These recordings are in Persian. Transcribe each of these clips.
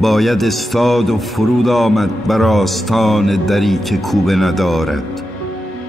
باید استاد و فرود آمد بر آستان دری که کوبه ندارد.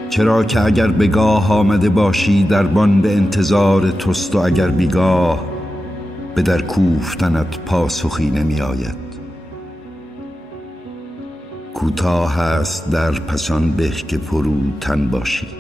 چرا که اگر بگاه آمده باشی دربان به انتظار توست و اگر بیگاه به در کوفتنت پاسخی نمی آید. کوتاه است در پسان به که فروتن باشی.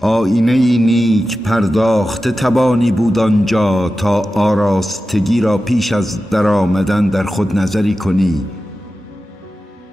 آینه ای نیک پرداخته توانی بود آنجا تا آراستگی را پیش از درآمدن در خود نظری کنی.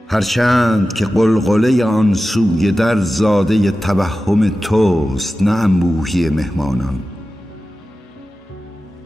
هرچند که قلقله آن سوی در زاده توهم توست نه انبوهی مهمانان.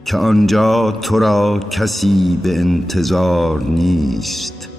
که آنجا تو را کسی به انتظار نیست.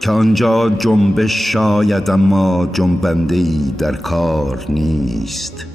که آنجا جنبش شاید اما جنبنده ای در کار نیست.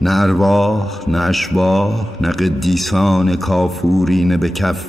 نه ارواح نه اشباح نه قدیسان کافورین به کف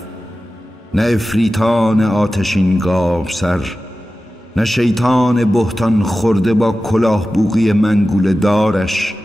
نه افریتان آتشین گاو سر نه شیطان بهتان خورده با کلاه بوغی منگول دارش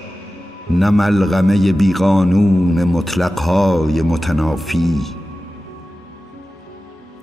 نه ملغمه بیقانون مطلقهای متنافی.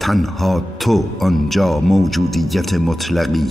تنها تو آنجا موجودیت مطلقی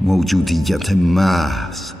موجودیت محض.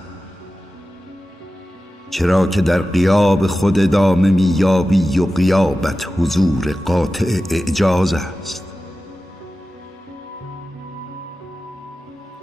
چرا که در قیاب خود ادامه میابی و قیابت حضور قاطع اعجاز است.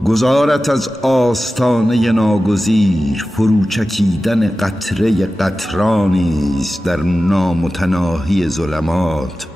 گذارت از آستانه ناگزیر فروچکیدن قطره قطرانی است در نامتناهی ظلمات.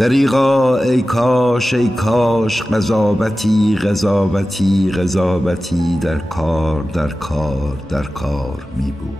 دریغا ای کاش ای کاش قضاوتی قضاوتی قضاوتی در کار در کار در کار می بود.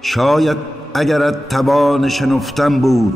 شاید اگرت توان شنفتن بود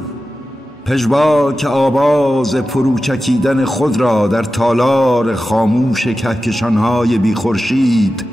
پژواک آواز فروچکیدن خود را در تالار خاموش کهکشانهای بی خورشید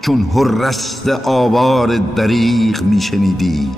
چون هرست آوار دریغ میشنیدی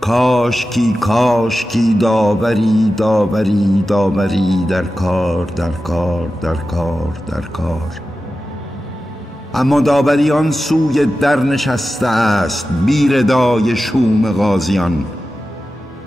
کاشکی کاشکی داوری داوری داوری در کار در کار در کار در کار. اما داوری آن سوی در نشسته است بیردای شوم غازیان.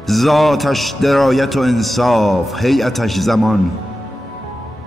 ذاتش درایت و انصاف هیئتش زمان.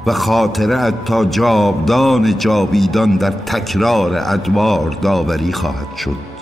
و خاطره تا جاودان جاویدان در تکرار ادوار داوری خواهد شد.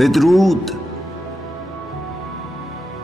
بدرود.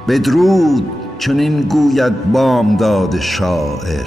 بدرود چنین گوید بامداد شاعر.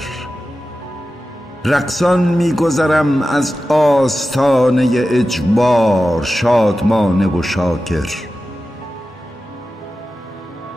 رقصان میگذرم از آستانه اجبار شادمانه و شاکر.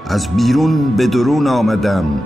از بیرون به درون آمدم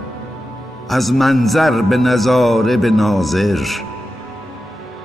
از منظر به نظاره به ناظر.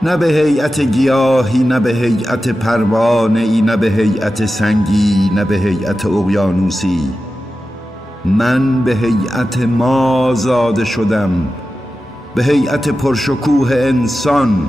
نه به هیئت گیاهی نه به هیئت پروانه ای نه به هیئت سنگی نه به هیئت اقیانوسی. من به هیئت ما زاده شدم به هیئت پرشکوه انسان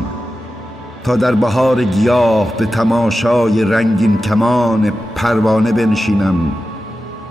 تا در بهار گیاه به تماشای رنگین کمان پروانه بنشینم.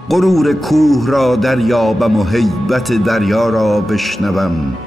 غرور کوه را دریابم و هیبت دریا را بشنوم.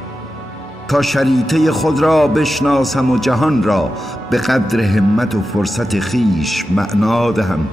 تا شریطه خود را بشناسم و جهان را به قدر همت و فرصت خیش معنا دهم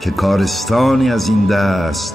که کارستانی از این دست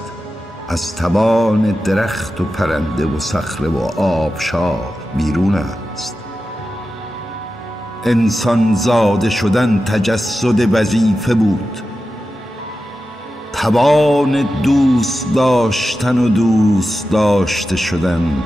از توان درخت و پرنده و صخره و آبشار بیرون است. انسان زاده شدن تجسد وظیفه بود. توان دوست داشتن و دوست داشته شدن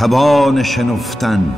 توان شنفتن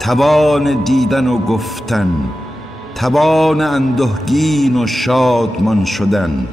توان دیدن و گفتن توان اندهگین و شادمان شدن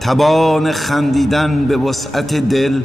توان خندیدن به وسعت دل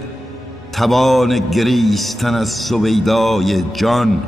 توان گریستن از سویدای جان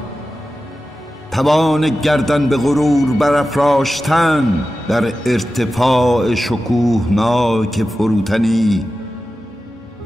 توان گردن به غرور برافراشتن در ارتفاع شکوهناک فروتنی.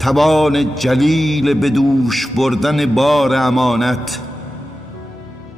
توان جلیل به دوش بردن بار امانت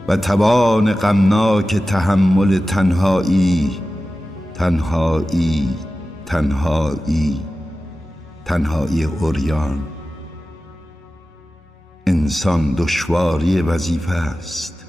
و توان غمناک تحمل تنهایی تنهایی تنهایی تنهایی اوریان انسان دشواری وظیفه است.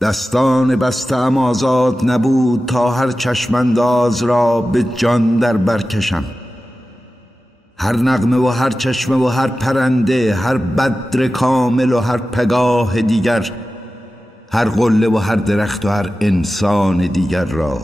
دستان بسته آزاد نبود تا هر چشمانداز را به جان در برکشم هر نغمه و هر چشمه و هر پرنده هر بدر کامل و هر پگاه دیگر هر قله و هر درخت و هر انسان دیگر را.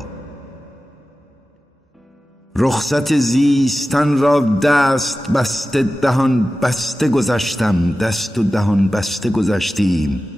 رخصت زیستن را دست بسته دهان بسته گذشتم دست و دهان بسته گذشتیم.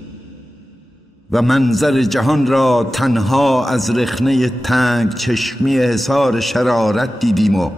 و منظر جهان را تنها از رخنه تنگ چشمی حصار شرارت دیدیم و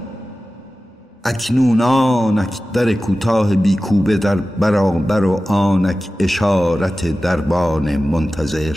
اکنون آنک در کوتاه بیکوبه در برابر و آنک اشارت دربان منتظر.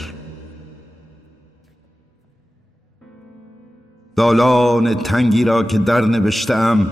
دالان تنگی را که در نوشتم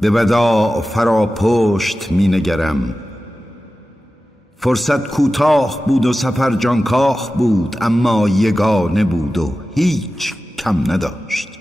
به وداع فرا پشت می نگرم. فرصت کوتاه بود و سفر جانکاه بود اما یگانه بود و هیچ کم نداشت.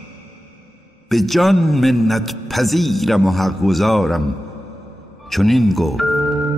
به جان منت پذیرم و حق گذارم چون گفت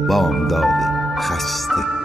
بامداد خسته.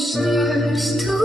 Stars to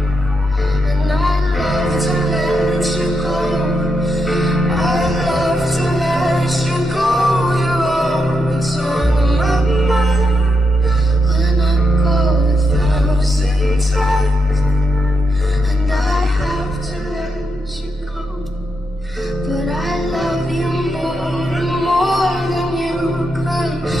time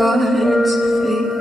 God's fake.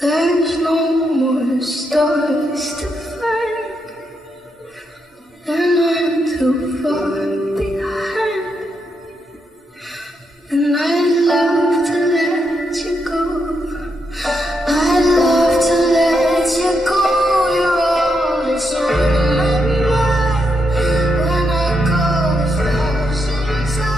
There's no more stars to find, and I'm too far behind. And I